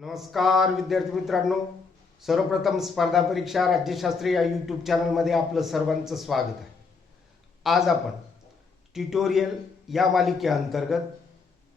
नमस्कार विद्यार्थी मित्रांनो. सर्वप्रथम स्पर्धा परीक्षा राज्यशास्त्री या यूट्यूब चॅनलमध्ये आपलं सर्वांचं स्वागत आहे. आज आपण ट्युटोरियल या मालिकेअंतर्गत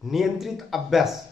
नियंत्रित अभ्यास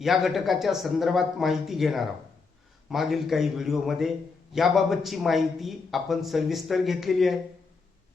या घटकाच्या संदर्भात माहिती घेणार आहोत. मागील काही व्हिडिओमध्ये याबाबतची माहिती आपण सविस्तर घेतलेली आहे.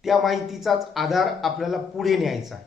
त्या माहितीचाच आधार आपल्याला पुढे न्यायचा आहे.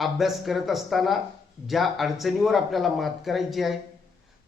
अभ्यास करत असताना ज्या अडचणीवर आपल्याला मात करायची आहे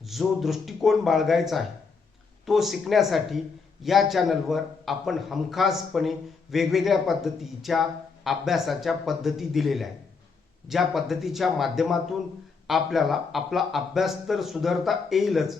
जो दृष्टिकोन बाळगायचा आहे तो शिकण्यासाठी या चॅनलवर आपण हमखासपणे वेगवेगळ्या पद्धतीच्या अभ्यासाच्या पद्धती दिलेल्या आहेत. ज्या पद्धतीच्या माध्यमातून आपल्याला आपला अभ्यास तर सुधारता येईलच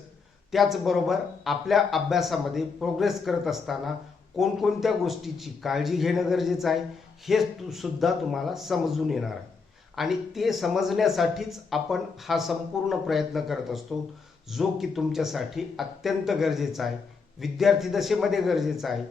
त्याचबरोबर आपल्या अभ्यासामध्ये प्रोग्रेस करत असताना कोणकोणत्या गोष्टीची काळजी घेणं गरजेचं आहे हे तु सुद्धा तुम्हाला समजून येणार आहे. आणि ते समजण्यासाठीच आपण हा संपूर्ण प्रयत्न करत असतो. जो की तुमच्यासाठी अत्यंत गरजेचा आहे. विद्यार्थी दशेमध्ये गरजेचा आहे.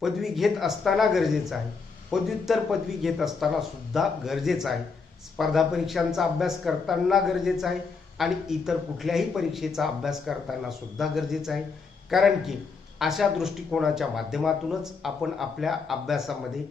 पदवी घेत असताना गरजेचा आहे. पदव्युत्तर पदवी घेत असताना सुद्धा गरजेचा आहे. स्पर्धा परीक्षांचा अभ्यास करताना गरजेचा आहे आणि इतर कुठल्याही परीक्षेचा अभ्यास करताना सुद्धा गरजेचं आहे. कारण की अशा दृष्टिकोनाच्या माध्यमातूनच आपण आपल्या अभ्यासामध्ये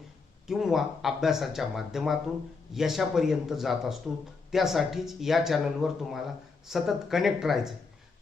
किंवा अभ्यासाच्या माध्यमातून यशापर्यंत जात असतो. त्यासाठीच या चॅनलवर तुम्हाला सतत कनेक्ट राहायचं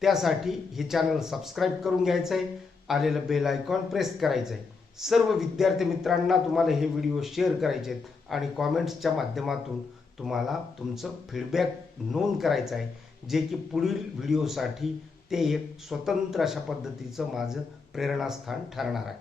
त्यासाठी हे चॅनल सबस्क्राईब करून घ्यायचं आहे आलेलं बेल आयकॉन प्रेस करायचं आहे सर्व विद्यार्थी मित्रांना तुम्हाला हे व्हिडिओ शेअर करायचे आहेत आणि कॉमेंट्सच्या माध्यमातून तुम्हाला तुमचं फीडबॅक नोंद करायचं आहे. जे की पुढील व्हिडिओसाठी ते एक स्वतंत्र अशा पद्धतीचं माझं प्रेरणास्थान ठरणार आहे.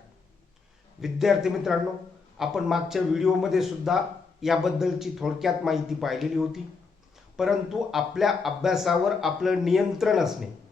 विद्यार्थी मित्रांनो आपण मागच्या व्हिडिओमध्ये सुद्धा याबद्दलची थोडक्यात माहिती पाहिलेली होती. परंतु आपल्या अभ्यासावर आपलं नियंत्रण असणे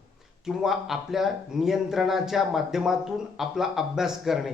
किंवा आपल्या नियंत्रणाच्या माध्यमातून आपला अभ्यास करणे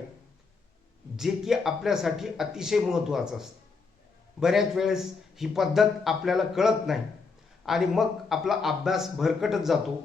जे की आपल्यासाठी अतिशय महत्त्वाचं असतं. बऱ्याच वेळेस ही पद्धत आपल्याला कळत नाही आणि मग आपला अभ्यास भरकटत जातो.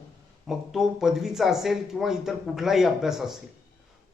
मग तो पदवीचा असेल किंवा इतर कुठलाही अभ्यास असेल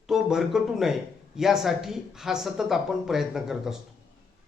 तो भरकटू नये यासाठी हा सतत आपण प्रयत्न करत असतो.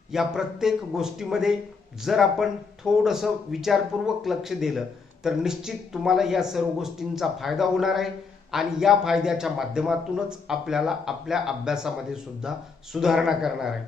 या प्रत्येक गोष्टीमध्ये जर आपण थोडंसं विचारपूर्वक लक्ष दिलं तर निश्चित तुम्हाला या सर्व गोष्टींचा फायदा होणार आहे आणि या फायद्याच्या माध्यमातूनच आपल्याला आपल्या अभ्यासामध्ये सुद्धा सुधारणा करणार आहे.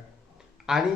आणि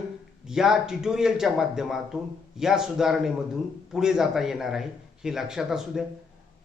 या ट्युटोरियलच्या माध्यमातून या सुधारणेमधून पुढे जाता येणार आहे हे लक्षात असू द्या.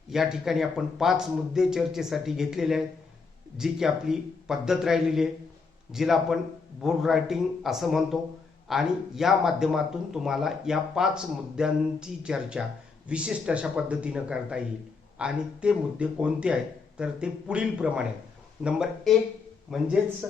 या ठिकाणी आपण पाच मुद्दे चर्चेसाठी घेतलेले आहेत जी की आपली पद्धत राहिलेली आहे जिला आपण बोर्ड रायटिंग असं म्हणतो. आणि या माध्यमातून तुम्हाला या पाच मुद्द्यांची चर्चा विशिष्ट अशा पद्धतीनं करता येईल. आणि ते मुद्दे कोणते आहेत? तर ते पुढील प्रमाणे आहेत. नंबर एक म्हणजेच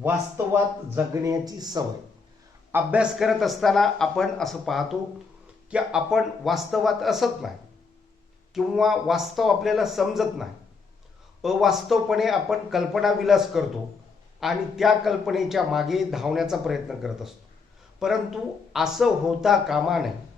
वास्तवात जगण्याची सवय. अभ्यास करत असताना आपण असं पाहतो की आपण वास्तवात असत नाही किंवा वास्तव आपल्याला समजत नाही. अवास्तवपणे आपण कल्पनाविलास करतो आणि त्या कल्पनेच्या मागे धावण्याचा प्रयत्न करत असतो. परंतु असं होता कामा नये.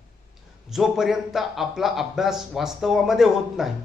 जोपर्यंत आपला अभ्यास वास्तवामध्ये होत नाही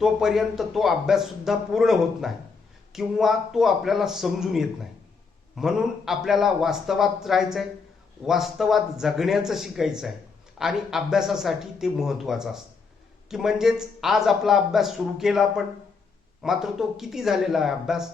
तोपर्यंत तो अभ्याससुद्धा पूर्ण होत नाही किंवा तो आपल्याला समजून येत नाही. म्हणून आपल्याला वास्तवात राहायचं आहे वास्तवात जगण्याचं शिकायचं आहे आणि अभ्यासासाठी ते महत्त्वाचं असतं. की म्हणजेच आज आपला अभ्यास सुरू केला आपण मात्र तो किती झालेला आहे अभ्यास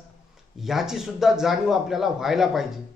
ह्याची सुद्धा जाणीव आपल्याला व्हायला पाहिजे.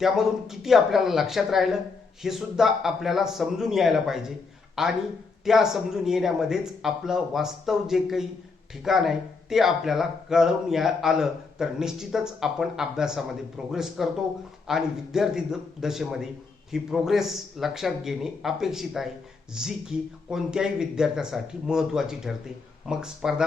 त्यामधून किती आपल्याला लक्षात राहिलं हे सुद्धा आपल्याला समजून यायला पाहिजे. आणि त्या समजून येण्यामध्येच आपलं वास्तव जे काही ठिकाण आहे ते आपल्याला कळवून या आलं तर निश्चितच आपण अभ्यासामध्ये प्रोग्रेस करतो आणि विद्यार्थी द दशेमध्ये ही प्रोग्रेस लक्षात घेणे अपेक्षित आहे जी की कोणत्याही विद्यार्थ्यासाठी महत्त्वाची ठरते. मग स्पर्धा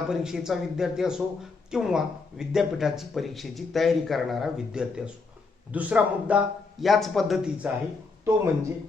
परीक्षेचा विद्यार्थी असो किंवा विद्यापीठाची परीक्षेची तयारी करणारा विद्यार्थी असो. दुसरा मुद्दा याच पद्धतीचा आहे तो म्हणजे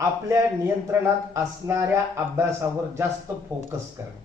आपल्या नियंत्रणात असणाऱ्या अभ्यासावर जास्त फोकस करणे.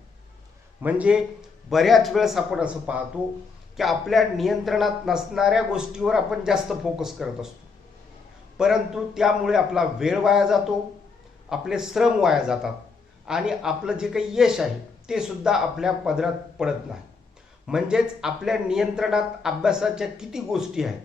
म्हणजे बऱ्याच वेळेस आपण असं पाहतो की आपल्या नियंत्रणात नसणाऱ्या गोष्टीवर आपण जास्त फोकस करत असतो. परंतु त्यामुळे आपला वेळ वाया जातो आपले श्रम वाया जातात आणि आपलं जे काही यश आहे ते सुद्धा आपल्या पदरात पडत नाही. म्हणजेच आपल्या नियंत्रणात अभ्यासाच्या किती गोष्टी आहेत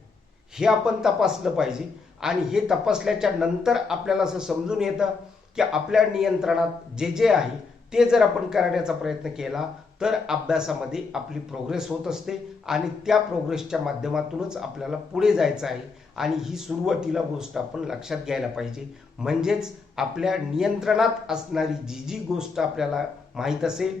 हे आपण तपासलं पाहिजे. आणि हे तपासल्याच्या नंतर आपल्याला असं समजून येतं की आपल्या नियंत्रणात जे जे आहे ते जर आपण करण्याचा प्रयत्न केला तर अभ्यासामध्ये आपली प्रोग्रेस होत असते आणि त्या प्रोग्रेसच्या माध्यमातूनच आपल्याला पुढे जायचं आहे. आणि ही सुरुवातीला गोष्ट आपण लक्षात घ्यायला पाहिजे. म्हणजेच आपल्या नियंत्रणात असणारी जी जी गोष्ट आपल्याला माहीत असेल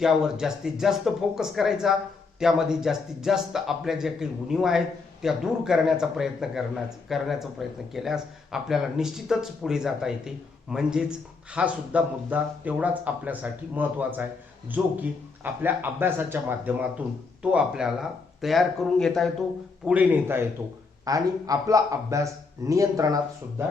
त्यावर जास्तीत जास्त फोकस करायचा. त्यामध्ये जास्तीत जास्त आपल्या ज्या काही उणीव आहेत त्या दूर करण्याचा प्रयत्न करण्याचा करण्याचा प्रयत्न केल्यास आपल्याला निश्चितच पुढे जाता येते. म्हणजेच हा सुद्धा मुद्दा तेवढाच आपल्यासाठी महत्त्वाचा आहे जो की आपल्या अभ्यासाच्या माध्यमातून तो आपल्याला तयार करून घेता येतो पुढे नेता येतो आणि आपला अभ्यास नियंत्रणात सुद्धा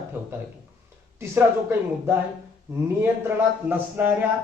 ठेवता येतो. तिसरा जो काही मुद्दा आहे नियंत्रणात नसणाऱ्या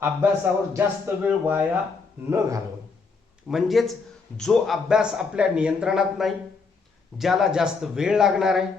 अभ्यासावर जास्त वेळ वाया न घालवणे. म्हणजेच जो अभ्यास आपल्या नियंत्रणात नाही ज्याला जास्त वेळ लागणार आहे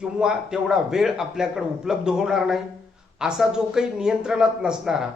किंवा तेवढा वेळ आपल्याकडे उपलब्ध होणार नाही असा जो काही नियंत्रणात नसणारा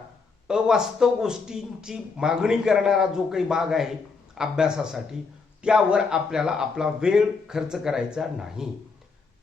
अवास्तव गोष्टींची मागणी करणारा जो काही भाग आहे अभ्यासासाठी त्यावर आपल्याला आपला वेळ खर्च करायचा नाही.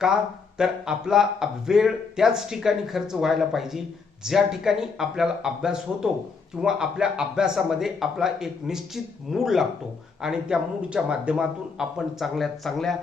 का? तर आपला वेळ त्याच ठिकाणी खर्च व्हायला पाहिजे ज्या ठिकाणी आपल्याला अभ्यास होतो किंवा आपल्या अभ्यासामध्ये आपला एक निश्चित मूड लागतो आणि त्या मूडच्या माध्यमातून आपण चांगल्यात चांगल्या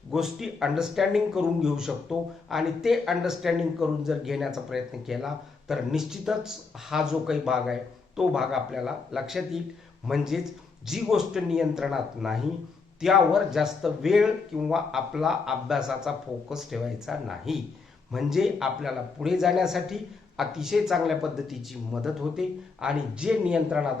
गोष्टी अंडरस्टँडिंग करून घेऊ शकतो आणि ते अंडरस्टँडिंग करून जर घेण्याचा प्रयत्न केला तर निश्चितच हा जो काही भाग आहे तो भाग आपल्याला लक्षात येईल. म्हणजेच जी गोष्ट नियंत्रणात नाही त्यावर जास्त वेळ किंवा आपला अभ्यासाचा फोकस ठेवायचा नाही. म्हणजे आपल्याला पुढे जाण्यासाठी अतिशय चांगल्या पद्धतीची मदत होते आणि जे नियंत्रणात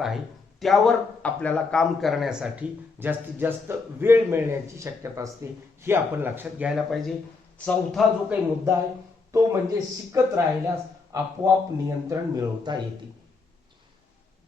आहे त्यावर आपल्याला काम करण्यासाठी जास्तीत जास्त वेळ मिळण्याची शक्यता असते हे आपण लक्षात घ्यायला पाहिजे. चौथा जो काही मुद्दा आहे तो म्हणजे शिकत राहिल्यास आपोआप नियंत्रण मिळवता येते.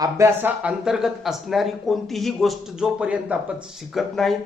अभ्यासा अंतर्गत असणारी कोणतीही गोष्ट जोपर्यंत आपण शिकत नाही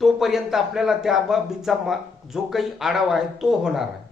तोपर्यंत आपल्याला त्या बाबीचा मा जो काही आढावा आहे तो होणार आहे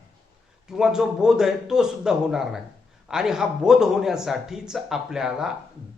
किंवा जो बोध आहे तो सुद्धा होणार नाही. आणि हा बोध होण्यासाठीच आपल्याला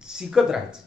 शिकत राहायचं.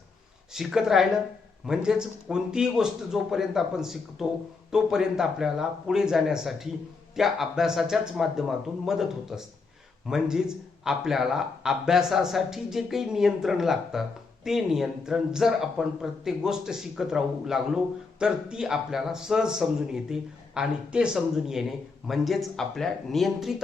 शिकत राहिलं म्हणजेच कोणतीही गोष्ट जोपर्यंत आपण शिकतो तोपर्यंत आपल्याला पुढे जाण्यासाठी त्या अभ्यासाच्याच माध्यमातून मदत होत असते. म्हणजेच आपल्याला अभ्यासासाठी जे काही नियंत्रण लागतं ते नियंत्रण जर आपण प्रत्येक गोष्ट शिकत राहू लागलो तर ती आपल्याला सहज समजून येते आणि ते समजून येणे म्हणजेच आपल्या नियंत्रित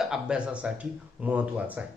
अभ्यासासाठी महत्त्वाचं आहे.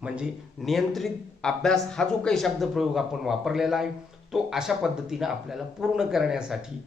म्हणजे नियंत्रित अभ्यास हा जो काही शब्दप्रयोग आपण वापरलेला आहे तो अशा पद्धतीनं आपल्याला पूर्ण करण्यासाठी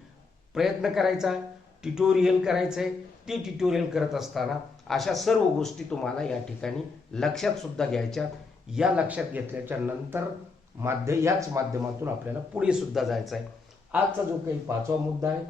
प्रयत्न करायचा आहे ट्युटोरियल करायचं आहे. ती ट्युटोरियल करत असताना अशा सर्व गोष्टी तुम्हाला या ठिकाणी लक्षात सुद्धा घ्यायच्या या लक्षात घेतल्याच्या नंतर माध्य याच माध्यमातून आपल्याला पुढे सुद्धा जायचं आहे. आजचा जो काही पाचवा मुद्दा आहे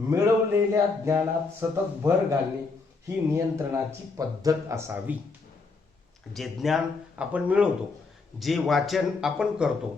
मिळवलेल्या ज्ञानात सतत भर घालणे ही नियंत्रणाची पद्धत असावी. जे ज्ञान आपण मिळवतो जे वाचन आपण करतो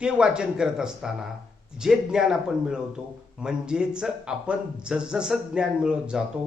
ते वाचन करत असताना जे ज्ञान आपण मिळवतो म्हणजेच आपण जसजसं ज्ञान मिळवत जातो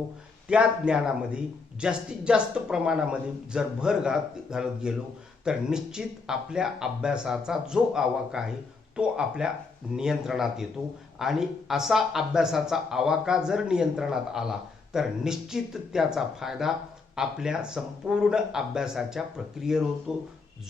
त्या ज्ञानामध्ये जास्तीत जास्त प्रमाणामध्ये जर भर घात घालत गेलो तर निश्चित आपल्या अभ्यासाचा जो आवाका आहे तो आपल्या नियंत्रणात येतो. आणि असा अभ्यासाचा आवाका जर नियंत्रणात आला तर निश्चित त्याचा फायदा आपल्या संपूर्ण अभ्यासाच्या प्रक्रियेवर होतो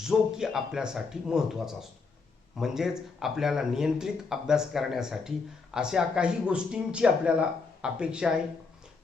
जो की आपल्यासाठी महत्त्वाचा असतो. म्हणजेच आपल्याला नियंत्रित अभ्यास करण्यासाठी अशा काही गोष्टींची आपल्याला अपेक्षा आहे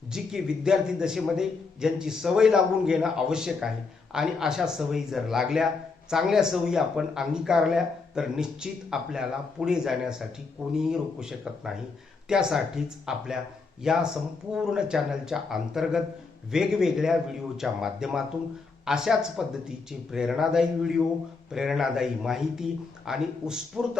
जी की विद्यार्थी दशेमध्ये ज्यांची सवय लागून घेणं आवश्यक आहे. आणि अशा सवयी जर लागल्या चांगल्या सवयी आपण अंगीकारल्या तर निश्चित आपल्याला पुढे जाण्यासाठी कोणीही रोखू शकत नाही. त्यासाठीच आपल्या या संपूर्ण चॅनलच्या अंतर्गत वेगवेगळ्या व्हिडिओच्या माध्यमातून अशाच पद्धतीची प्रेरणादायी व्हिडिओ प्रेरणादायी माहिती आणि उत्स्फूर्त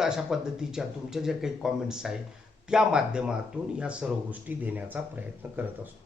अशा पद्धतीच्या तुमच्या ज्या काही कॉमेंट्स आहेत त्या माध्यमातून या सर्व गोष्टी देण्याचा प्रयत्न करत असतो.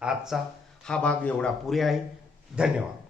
आजचा हा भाग एवढा पुरे आहे. धन्यवाद.